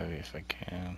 heavy if I can.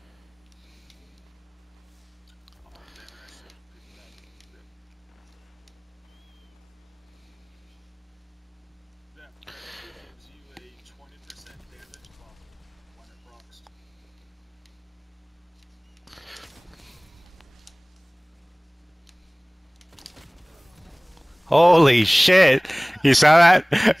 Holy shit! You saw that?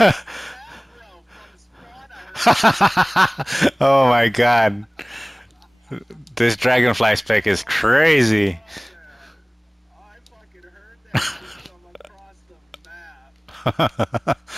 yeah. oh my god. This dragonfly spec is crazy. That.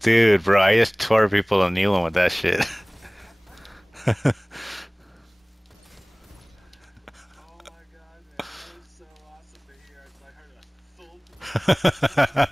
Dude, bro, I just tore people a new one with that shit. Oh my god, man. That was so awesome to hear. I heard a thump.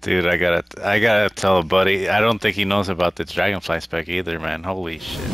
Dude, I gotta, I gotta tell a buddy. I don't think he knows about the dragonfly spec either, man. Holy shit.